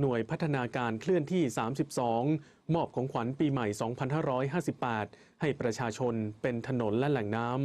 หน่วยพัฒนาการเคลื่อนที่ 32 มอบของขวัญปีใหม่ 2558 ให้ประชาชนเป็นถนนและแหล่งน้ำ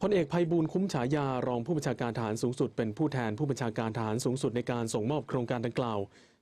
พลเอกภัยบูลคุ้มฉายารองผู้บัญชาการทหารสูงสุด เป็นผู้แทนผู้บัญชาการทหารสูงสุดในการส่งมอบโครงการดังกล่าว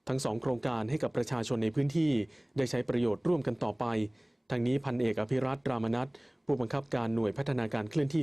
ทั้งสองโครงการให้กับประชาชนในพื้นที่ ได้ใช้ประโยชน์ร่วมกันต่อไป ทางนี้พันเอกอภิรัตน์รามนัทผู้บังคับการหน่วยพัฒนาการเคลื่อนที่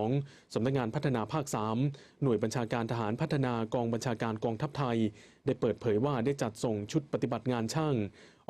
32 สำนักงานพัฒนาภาค 3 หน่วยบัญชาการทหารพัฒนากองบัญชาการกองทัพไทย ได้เปิดเผยว่าได้จัดส่งชุดปฏิบัติงานช่าง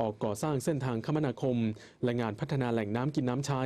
ออกก่อสร้างเส้นทางคมนาคม และงานพัฒนาแหล่งน้ำกินน้ำใช้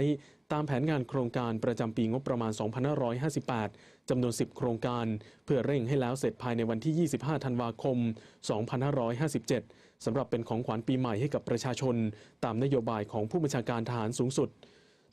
ตามแผนงานโครงการประจำปีงบประมาณ 2558 จำนวน 10 โครงการ เพื่อเร่งให้แล้วเสร็จภายในวันที่ 25 ธันวาคม 2557 สำหรับเป็นของขวัญปีใหม่ให้กับประชาชน ตามนโยบายของผู้บัญชาการทหารสูงสุด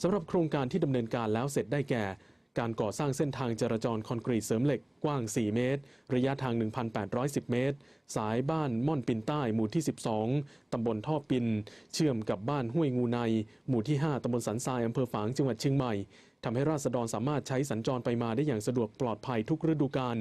สำหรับโครงการที่ดำเนินการแล้วเสร็จได้แก่ การก่อสร้างเส้นทางจราจรคอนกรีตเสริมเหล็กกว้าง 4 เมตร ระยะทาง 1,810 เมตร สายบ้านม่อนปินใต้หมู่ที่ 12 ตำบลท่อปิน เชื่อมกับบ้านห้วยงูใน หมู่ที่ 5 ตำบลสันทราย อำเภอฝาง จังหวัดเชียงใหม่ ทำให้ราษฎรสามารถใช้สัญจรไปมาได้อย่างสะดวกปลอดภัยทุกฤดูกาล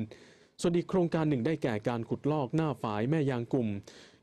ส่วนอีกโครงการหนึ่งได้แก่การขุดลอกหน้าฝายแม่ยางกลุ่ม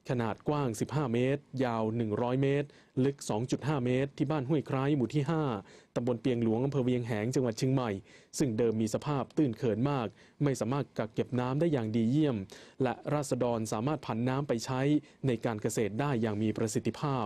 ขนาดกว้าง 15 เมตร ยาว 100 เมตร ลึก 2.5 เมตร ที่บ้านห้วยคล้ายหมู่ที่ 5 ตำบลเปียงหลวงอำเภอเวียงแหงจังหวัดเชียงใหม่ ซึ่งเดิมมีสภาพตื้นเขินมาก ไม่สามารถกักเก็บน้ำได้อย่างดีเยี่ยม และราษฎรสามารถผันน้ำไปใช้ในการเกษตรได้อย่างมีประสิทธิภาพ